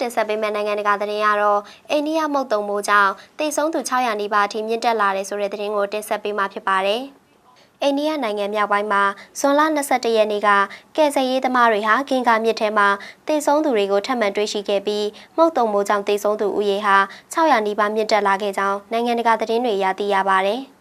တင်ဆက်ပေးမယ့်နိုင်ငံတကာသတင်းကတော့အိန္ဒိယမုတ်တုံမိုးကြောင့်တိတ်ဆုံးသူ600နီးပါးအထိမြင့်တက်လာတယ်ဆိုတဲ့သတင်းကိုတင်ဆက်ပေးမှာဖြစ်ပါတယ်။အိန္ဒိယနိုင်ငံမြောက်ပိုင်းမှာဇွန်လ22ရက်နေ့ကကယ်ဆယ်ရေးသမားတွေဟာဂင်္ဂါမြစ်ထဲမှာတိတ်ဆုံးသူတွေကိုထပ်မံတွေ့ရှိခဲ့ပြီးမုတ်တုံမိုးကြောင့်တိတ်ဆုံးသူဦးရေဟာ600နီးပါးမြင့်တက်လာခဲ့ကြောင်းနိုင်ငံတကာသတင်းတွေရသိရပါတယ်။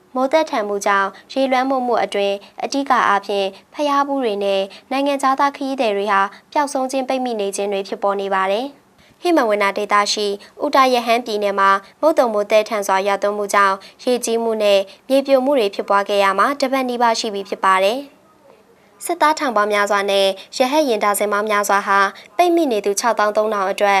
မိုးသက်ထန်မှုကြောင့်ရေလွှမ်းမှုမှုအတွင်အ धिक အားဖြင့်ဖျားဘူးတွေနဲ့နိုင်ငံသားသားခရီးသည်တွေဟာပျောက်ဆုံးခြင်းပိတ်မိနေခြင်းတွေဖြစ်ပေါ်နေပါတယ်။ဟိမဝန္တာဒေသရှိဥတရဟန်းပြည်နယ်မှာမုတ်တုံမိုးသက်ထန်စွာရွာသွန်းမှုကြောင့်ရေကြီးမှုနဲ့မြေပြိုမှုတွေဖြစ်ပွားခဲ့ရမှာတပတ်နီးပါးရှိပြီဖြစ်ပါတယ်။စစ်သားထောင်ပေါင်းများစွာနဲ့ရဟတ်ရင်ဒါစင်ပေါင်းများစွာဟာပိတ်မိနေသူ6300အတွက်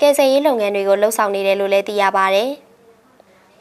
ကယ်ဆယ်ရေးလုပ်ငန်းတွေကိုလှုပ်ဆောင်နေတယ်လို့လည်းသိရပါတယ်။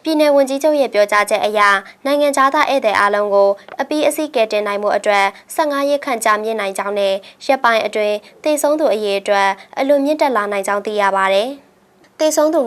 ပြည်내ဝန်ကြီးချုပ်ရဲ့ပြောကြားချက်အရနိုင်ငံသားသားဧည့်သည်အလုံးကိုအပီးအစီးကယ်တင်နိုင်မှုအတွက်15ရက်ခန့်ကြာမြင့်နိုင်ကြောင်းနဲ့ရက်ပိုင်းအတွင်းတည်ဆုံးသူအရေအတွက်အလွန်မြင့်တက်လာနိုင်ကြောင်းသိရပါတယ်။တည်ဆုံးသူ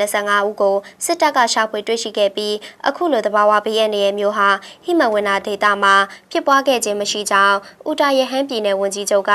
985ဦးကိုစစ်တပ်ကရှာဖွေတွေ့ရှိခဲ့ပြီးအခုလိုတဘာဝဘေးအန္တရာယ်မျိုးဟာဟိမဝန္တာဒေသမှာဖြစ်ပွားခဲ့ခြင်းမရှိကြောင်းဥတရဟန်းပြည်နယ်ဝန်ကြီးချုပ်က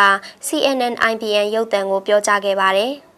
CNN IBN ရုပ်သံကိုပြောကြားခဲ့ပါတယ်။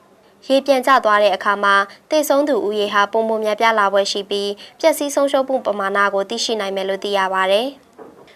ရေပြန်ကျသွားတဲ့အခါမှာတိတ်ဆုံးသူဦးရေဟာပုံပုံများပြားလာပွဲရှိပြီးပျက်စီးဆုံးရှုံးမှုပမာဏကိုသိရှိနိုင်မယ်လို့သိရပါဗျ။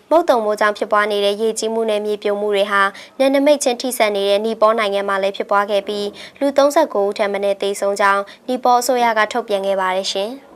မုတ်တုံမိုးကြောင့်ဖြစ်ပွားနေတဲ့ရေကြီးမှုနဲ့မြေပြိုမှုတွေဟာနယ်နိမိတ်ချင်းထိစပ်နေတဲ့နီပေါနိုင်ငံမှာလည်းဖြစ်ပွားခဲ့ပြီးလူ39ဦးထပ်မံသေဆုံးကြောင်းနီပေါအစိုးရကထုတ်ပြန်ခဲ့ပါတယ်ရှင်။